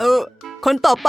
เออ คนต่อไป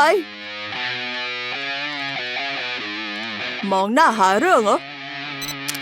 มองหน้าหาเรื่องเหรอ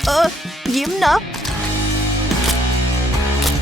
เออ ยิ้มนะ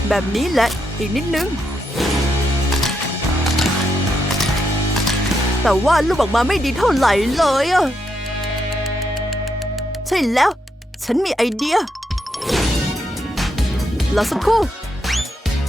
แบบนี้แหละ อีกนิดนึง แต่ว่าลูกออกมาไม่ดีเท่าไหร่เลยอะใช่แล้ว ฉันมีไอเดียรอสักครู่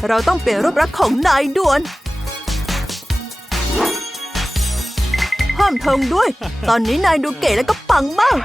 เราต้องเปลี่ยนรูปลักษณ์ของนายด่วน เพิ่มเทิงด้วย ตอนนี้นายดูเก๋และก็ปังมาก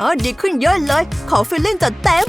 อ๋อดีขึ้นเยอะเลย ขอฟิลลิ่งจัดเต็ม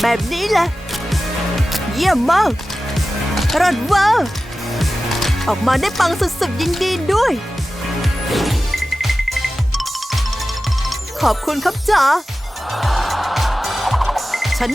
แบบนี้แหละ เยี่ยมมากรอดเวอร์ออกมาได้ปังสุดๆยินดีด้วย ขอบคุณครับจ๋า